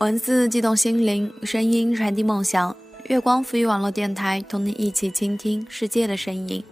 文字激动心灵，声音传递梦想。月光赋予网络电台，同你一起倾听世界的声音。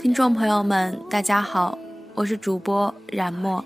听众朋友们，大家好，我是主播冉墨，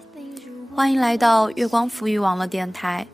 欢迎来到月光赋予网络电台。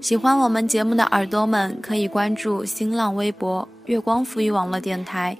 喜欢我们节目的耳朵们，可以关注新浪微博“月光赋予网络电台”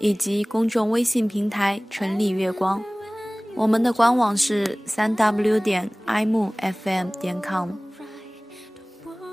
以及公众微信平台“纯理月光”。我们的官网是三 w 点 i m f m 点 com。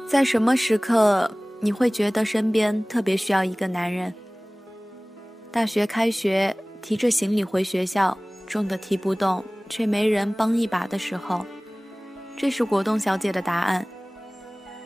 在什么时刻你会觉得身边特别需要一个男人？大学开学，提着行李回学校，重的提不动，却没人帮一把的时候，这是果冻小姐的答案。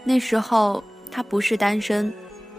那时候她不是单身，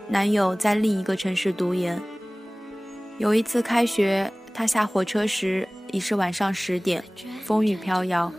男友在另一个城市读研。有一次开学，她下火车时已是晚上十点，风雨飘摇，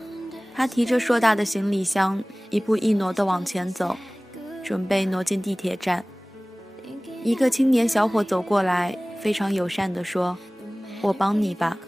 她提着硕大的行李箱，一步一挪地往前走。准备挪进地铁站，一个青年小伙走过来，非常友善地说：“我帮你吧。”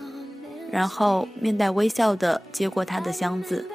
然后面带微笑地接过他的箱子，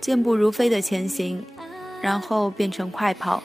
健步如飞地前行，然后变成快跑，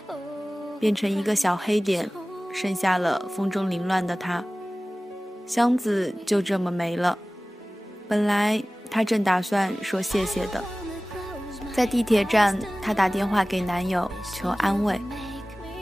变成一个小黑点，剩下了风中凌乱的他。箱子就这么没了。本来他正打算说谢谢的。在地铁站，她打电话给男友求安慰，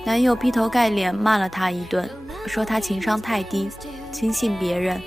男友劈头盖脸骂了她一顿，说她情商太低，轻信别人，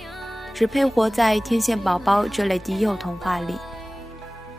只配活在天线宝宝这类低幼童话里。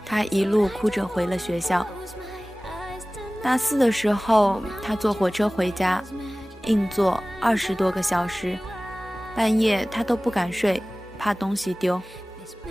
她一路哭着回了学校。大四的时候，她坐火车回家，硬坐二十多个小时，半夜她都不敢睡，怕东西丢，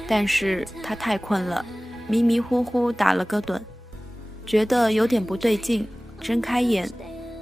但是她太困了。迷迷糊糊打了个盹，觉得有点不对劲，睁开眼，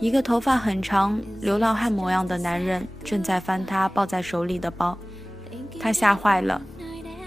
一个头发很长、流浪汉模样的男人正在翻他抱在手里的包，他吓坏了。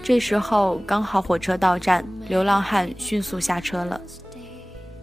这时候刚好火车到站，流浪汉迅速下车了。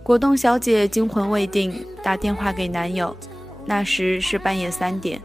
果冻小姐惊魂未定，打电话给男友，那时是半夜三点，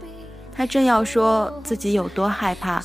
她正要说自己有多害怕，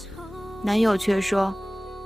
男友却说。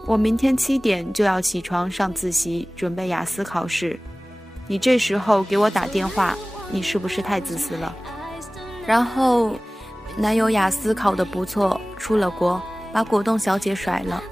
我明天七点就要起床上自习，准备雅思考试。你这时候给我打电话，你是不是太自私了？然后，男友雅思考得不错，出了国，把果冻小姐甩了。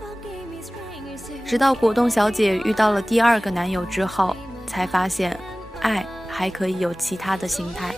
直到果冻小姐遇到了第二个男友之后，才发现，爱还可以有其他的心态。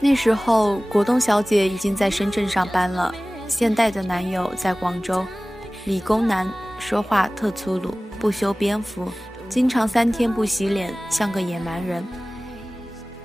那时候，果冻小姐已经在深圳上班了，现代的男友在广州。理工男说话特粗鲁，不修边幅，经常三天不洗脸，像个野蛮人。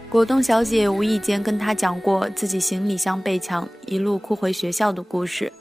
果冻小姐无意间跟他讲过自己行李箱被抢，一路哭回学校的故事。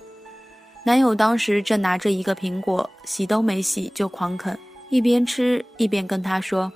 男友当时正拿着一个苹果，洗都没洗就狂啃，一边吃一边跟他说：“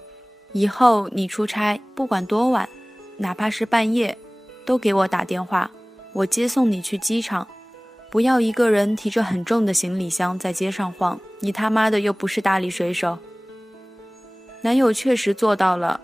以后你出差不管多晚，哪怕是半夜，都给我打电话，我接送你去机场。”不要一个人提着很重的行李箱在街上晃，你他妈的又不是大力水手。男友确实做到了，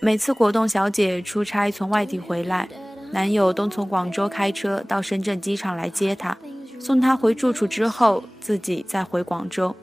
每次果冻小姐出差从外地回来，男友都从广州开车到深圳机场来接她，送她回住处之后，自己再回广州。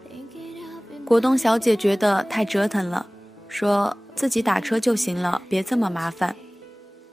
果冻小姐觉得太折腾了，说自己打车就行了，别这么麻烦。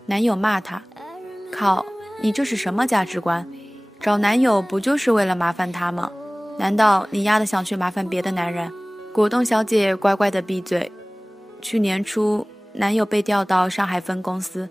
男友骂她：“靠，你这是什么价值观？”找男友不就是为了麻烦他吗？难道你丫的想去麻烦别的男人？果冻小姐乖乖的闭嘴。去年初，男友被调到上海分公司，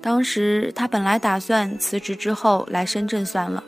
当时她本来打算辞职之后来深圳算了，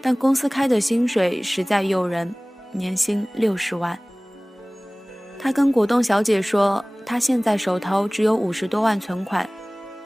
但公司开的薪水实在诱人，年薪六十万。她跟果冻小姐说，她现在手头只有五十多万存款，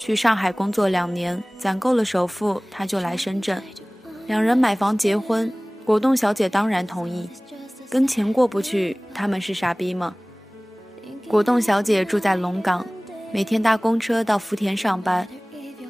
去上海工作两年，攒够了首付，她就来深圳。两人买房结婚，果冻小姐当然同意。跟钱过不去，他们是傻逼吗？果冻小姐住在龙岗，每天搭公车到福田上班。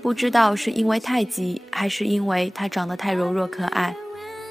不知道是因为太急，还是因为她长得太柔弱可爱，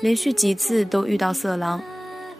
连续几次都遇到色狼，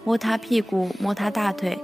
摸她屁股，摸她大腿。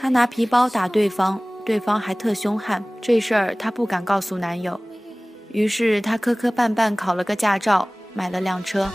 她拿皮包打对方，对方还特凶悍。这事儿她不敢告诉男友，于是她磕磕绊绊考了个驾照。买了辆车，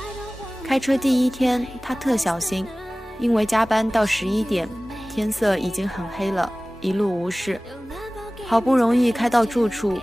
开车第一天他特小心，因为加班到十一点，天色已经很黑了，一路无事。好不容易开到住处，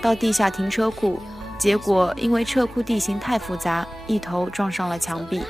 到地下停车库，结果因为车库地形太复杂，一头撞上了墙壁，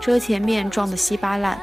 车前面撞得稀巴烂，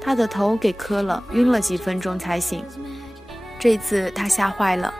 他的头给磕了，晕了几分钟才醒。这次他吓坏了，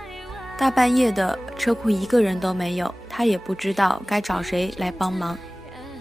大半夜的车库一个人都没有，他也不知道该找谁来帮忙。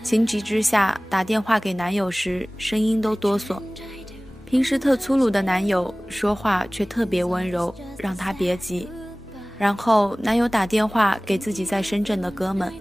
情急之下打电话给男友时，声音都哆嗦。平时特粗鲁的男友说话却特别温柔，让她别急。然后男友打电话给自己在深圳的哥们，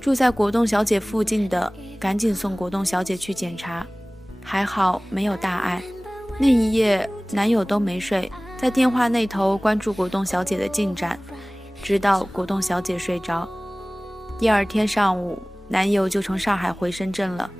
住在果冻小姐附近的，赶紧送果冻小姐去检查。还好没有大碍。那一夜男友都没睡，在电话那头关注果冻小姐的进展，直到果冻小姐睡着。第二天上午，男友就从上海回深圳了。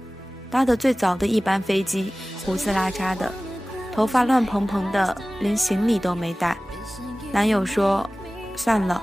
搭的最早的一班飞机，胡子拉碴的，头发乱蓬蓬的，连行李都没带。男友说：“算了，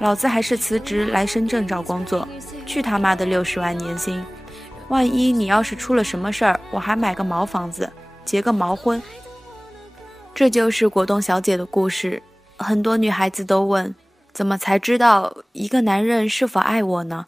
老子还是辞职来深圳找工作。去他妈的六十万年薪！万一你要是出了什么事儿，我还买个毛房子，结个毛婚。”这就是果冻小姐的故事。很多女孩子都问：怎么才知道一个男人是否爱我呢？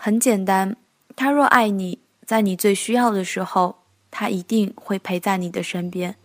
很简单，他若爱你。在你最需要的时候，他一定会陪在你的身边。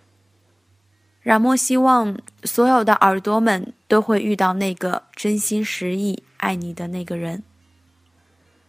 冉墨希望所有的耳朵们都会遇到那个真心实意爱你的那个人。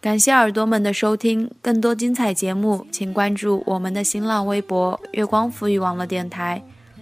感谢耳朵们的收听，更多精彩节目，请关注我们的新浪微博“月光赋予网络电台”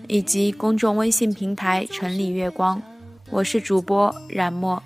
以及公众微信平台“城里月光”。我是主播冉墨。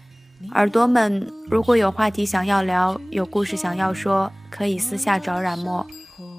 耳朵们，如果有话题想要聊，有故事想要说，可以私下找冉墨。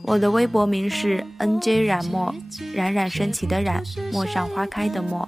我的微博名是 N J 冉墨，冉冉升起的冉，陌上花开的陌。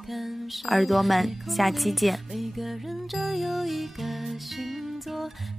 耳朵们，下期见。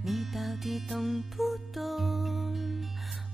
你到底懂不懂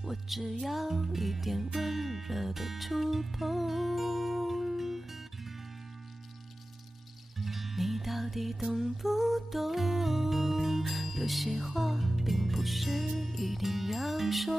我只要一点温热的触碰。到底懂不懂？有些话并不是一定要说。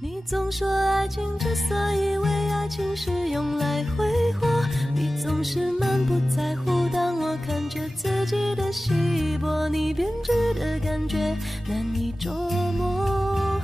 你总说爱情之所以为爱情是用来挥霍，你总是满不在乎。当我看着自己的稀薄，你编织的感觉难以捉摸。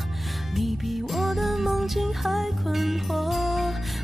你比我的梦境还困惑。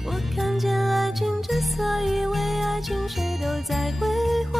我看见爱情之所以为爱情，谁都在挥霍。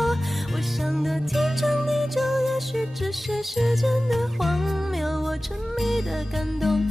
我想的天长地久，也许只是时间的荒谬。我沉迷的感动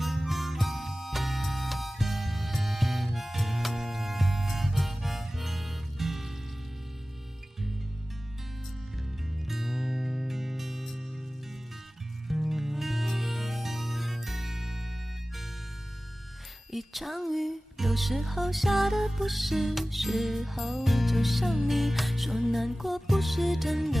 一场雨，有时候下的不是时候。就像你说难过不是真的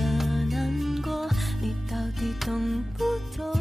难过，你到底懂不懂？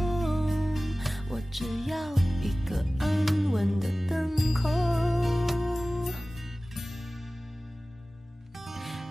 我只要一个安稳的等候。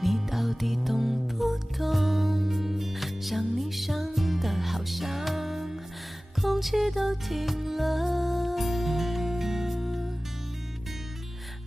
你到底懂不懂？想你想的好像空气都停了。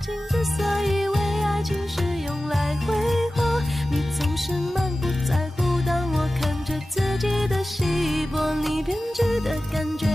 情之所以为爱情是用来挥霍，你总是满不在乎。当我看着自己的稀薄，你编织的感觉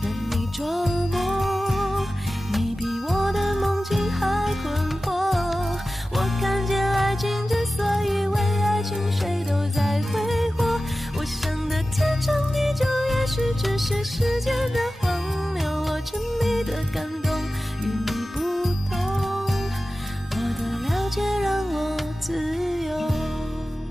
难以捉摸。你比我的梦境还困惑。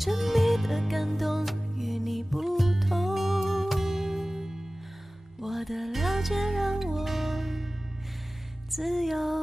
沉迷的感动与你不同，我的了解让我自由。